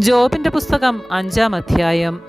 ജോബിന്റെ പുസ്തകം അഞ്ചാം അധ്യായം.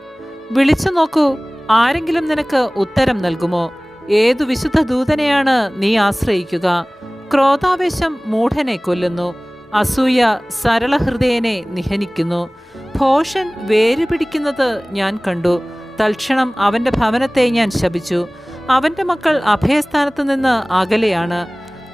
വിളിച്ചു നോക്കൂ ആരെങ്കിലും നിനക്ക് ഉത്തരം നൽകുമോ? ഏതു വിശുദ്ധ ദൂതനെയാണ് നീ ആശ്രയിക്കുക? ക്രോധാവേശം മൂഢനെ കൊല്ലുന്നു അസൂയ സരളഹൃദയനെ നിഹനിക്കുന്നു. ഭോഷൻ വേര് പിടിക്കുന്നത് ഞാൻ കണ്ടു തൽക്ഷണം അവന്റെ ഭവനത്തെ ഞാൻ ശപിച്ചു. അവന്റെ മക്കൾ അഭയസ്ഥാനത്ത് നിന്ന് അകലെയാണ്.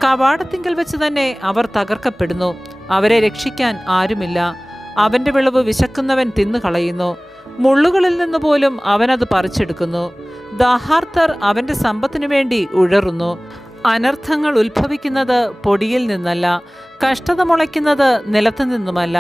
കവാടത്തിങ്കൽ വെച്ച് തന്നെ അവർ തകർക്കപ്പെടുന്നു അവരെ രക്ഷിക്കാൻ ആരുമില്ല. അവന്റെ വിളവ് വിശക്കുന്നവൻ തിന്നു കളയുന്നു മുള്ളുകളിൽ നിന്ന് പോലും അവനത് പറിച്ചെടുക്കുന്നു. ദാഹാർത്തർ അവന്റെ സമ്പത്തിനു വേണ്ടി ഉഴറുന്നു. അനർത്ഥങ്ങൾ ഉത്ഭവിക്കുന്നത് പൊടിയിൽ നിന്നല്ല കഷ്ടത മുളയ്ക്കുന്നത് നിലത്തു നിന്നുമല്ല.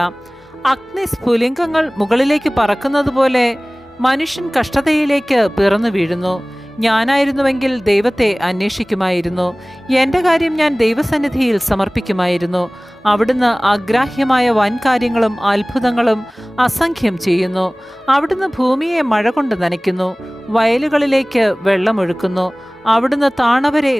അഗ്നി സ്ഫുലിംഗങ്ങൾ മുകളിലേക്ക് പറക്കുന്നത് പോലെ മനുഷ്യൻ കഷ്ടതയിലേക്ക് പിറന്നു വീഴുന്നു. ഞാനായിരുന്നുവെങ്കിൽ ദൈവത്തെ അന്വേഷിക്കുമായിരുന്നു. എന്റെ കാര്യം ഞാൻ ദൈവസന്നിധിയിൽ സമർപ്പിക്കുമായിരുന്നു. അവിടുന്ന് അഗ്രാഹ്യമായ വൻ കാര്യങ്ങളും അത്ഭുതങ്ങളും അസംഖ്യം ചെയ്യുന്നു. അവിടുന്ന് ഭൂമിയെ മഴ കൊണ്ട് നനയ്ക്കുന്നു. വയലുകളിലേക്ക് വെള്ളമൊഴുക്കുന്നു. അവിടുന്ന് താണവരെ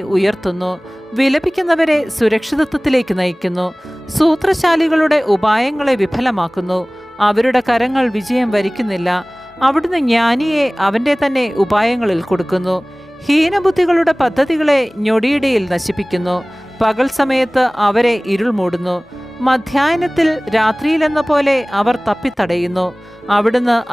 ഉയർത്തുന്നു. വിലപിക്കുന്നവരെ സുരക്ഷിതത്വത്തിലേക്ക് നയിക്കുന്നു. സൂത്രശാലികളുടെ ഉപായങ്ങളെ വിഫലമാക്കുന്നു. അവരുടെ കരങ്ങൾ വിജയം വരിക്കുന്നില്ല. അവിടുന്ന് ജ്ഞാനിയെ അവന്റെ തന്നെ ഉപായങ്ങളിൽ കൊടുക്കുന്നു. ഹീനബുദ്ധികളുടെ പദ്ധതികളെ ഞൊടിയിടയിൽ നശിപ്പിക്കുന്നു. പകൽ സമയത്ത് അവരെ ഇരുൾ മൂടുന്നു. മധ്യാഹ്നത്തിൽ രാത്രിയിലെന്ന പോലെ അവർ തപ്പിത്തടയുന്നു. അവിടുന്ന്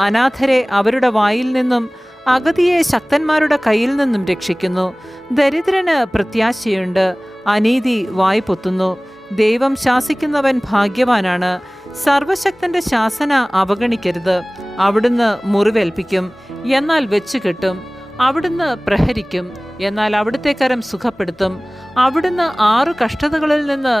അനാഥരെ അവരുടെ വായിൽ നിന്നും അഗതിയെ ശക്തന്മാരുടെ കയ്യിൽ നിന്നും രക്ഷിക്കുന്നു. ദരിദ്രന് പ്രത്യാശയുണ്ട്. അനീതി വായി പൊത്തുന്നു. ദൈവം ശാസിക്കുന്നവൻ ഭാഗ്യവാനാണ്. സർവശക്തന്റെ ശാസന അവഗണിക്കരുത്. അവിടുന്ന് മുറിവേൽപ്പിക്കും എന്നാൽ വെച്ചു കെട്ടും അവിടുന്ന് പ്രഹരിക്കും എന്നാൽ അവിടുത്തെ കരം സുഖപ്പെടുത്തും അവിടുന്ന് ആറു കഷ്ടതകളിൽ നിന്ന്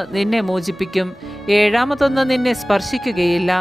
നിന്നെ മോചിപ്പിക്കും ഏഴാമതൊന്ന് നിന്നെ സ്പർശിക്കുകയില്ല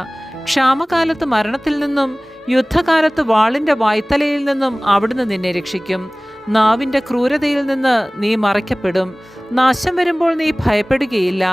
ക്ഷാമകാലത്ത് മരണത്തിൽ നിന്നും യുദ്ധകാലത്ത് വാളിന്റെ വായ്ത്തലയിൽ നിന്നും അവിടുന്ന് നിന്നെ രക്ഷിക്കും നാവിന്റെ ക്രൂരതയിൽ നിന്ന് നീ മറയ്ക്കപ്പെടും നാശം വരുമ്പോൾ നീ ഭയപ്പെടുകയില്ല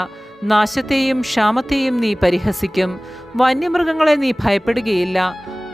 നാശത്തെയും ക്ഷാമത്തെയും നീ പരിഹസിക്കും വന്യമൃഗങ്ങളെ നീ ഭയപ്പെടുകയില്ല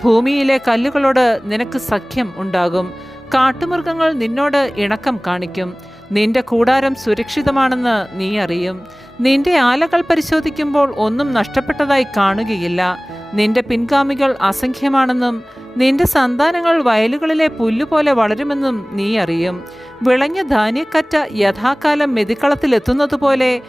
ഭൂമിയിലെ കല്ലുകളോട് നിനക്ക് സഖ്യം ഉണ്ടാകും. കാട്ടുമൃഗങ്ങൾ നിന്നോട് ഇണക്കം കാണിക്കും. നിന്റെ കൂടാരം സുരക്ഷിതമാണെന്ന് നീ അറിയും. നിന്റെ ആലകൾ പരിശോധിക്കുമ്പോൾ ഒന്നും നഷ്ടപ്പെട്ടതായി കാണുകയില്ല. നിന്റെ പിൻഗാമികൾ അസംഖ്യമാണെന്നും നിന്റെ സന്താനങ്ങൾ വയലുകളിലെ പുല്ലുപോലെ വളരുമെന്നും നീ അറിയും. വിളഞ്ഞ ധാന്യക്കറ്റ യഥാകാലം മെതിക്കളത്തിലെത്തുന്നതുപോലെ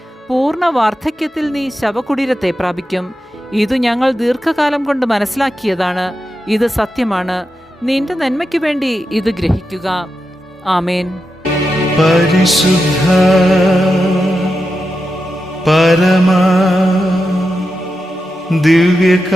പൂർണ വാർദ്ധക്യത്തിൽ നീ ശവകുടീരത്തെ പ്രാപിക്കും. ഇത് ഞങ്ങൾ ദീർഘകാലം കൊണ്ട് മനസ്സിലാക്കിയതാണ്. ഇത് സത്യമാണ്. നിന്റെ നന്മയ്ക്ക് വേണ്ടി ഇത് ഗ്രഹിക്കുക. ആമേൻ. പരിശുദ്ധ പരമ ദിവ്യകാരുണ്യത്തിന്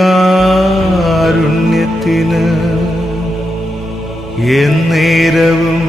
എന്നേരവും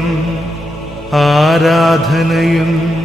ആരാധനയും